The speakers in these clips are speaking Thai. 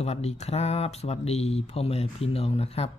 สวัสดีครับ สวัสดีพ่อแม่พี่น้องนะครับ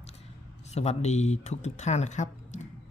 สวัสดีทุกทุกท่านนะครับ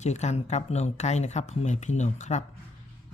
เจอกันกับน้องไก่นะครับพ่อแม่พี่น้องครับ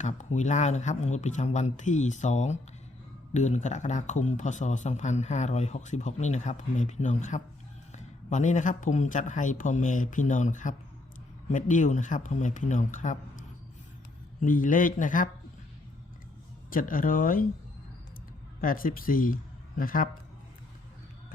กับหุยล่านะครับงวดประจำวันที่ 2 เดือนกรกฎาคมพศ 2566 นี่นะครับพ่อแม่พี่น้องครับ วันนี้นะครับผมจัดให้พ่อแม่พี่น้องนะครับเม็ดดียวนะครับพ่อแม่พี่น้องครับดีเลขนะครับ784 นะครับ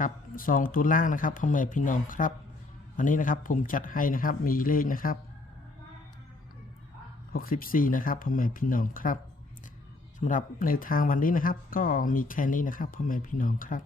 กับ2ตัวล่างนะครับพ่อแม่พี่น้องครับวันนี้นะครับผมจัดให้นะครับมีเลขนะครับ64นะครับพ่อแม่พี่น้องครับสำหรับในวทางวันนี้นะครับ ก็มีแค่นี้นะครับพ่อแม่พี่น้องครับ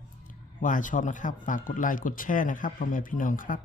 ว่าชอบนะครับฝากกดไลค์กดแชร์นะครับพ่อแม่พี่น้องครับ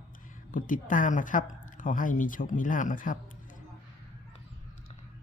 กดติดตามนะครับขอให้มีโชคมีลาบนะครับ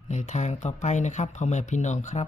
ในทางต่อไปนะครับพ่อแม่พี่น้องครับ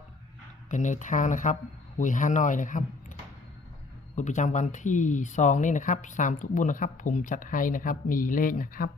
เป็นแนวทางนะครับหุยฮานอยนะครับ บุญประจำวันที่สองนี่นะครับสามตุบุญนะครับ ผมจัดให้นะครับ มีเลขนะครับ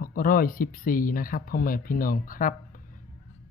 หกร้อยสิบสี่นะครับพ่อแม่พี่น้องครับ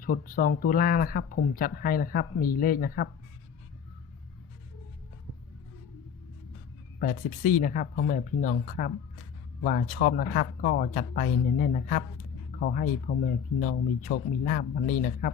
ชุดสองตัวล่างนะครับ ผมจัดให้นะครับ มีเลขนะครับแปดสิบสี่นะครับพ่อแม่พี่น้องครับ ว่าชอบนะครับ ก็จัดไปเน้นๆนะครับ อให้พ่อแม่พี่น้องมีโชค มีลาบวันนี้นะครับ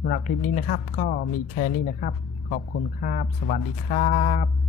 สำหรับคลิปนี้นะครับก็มีแค่นี้นะครับ ขอบคุณครับ สวัสดีครับ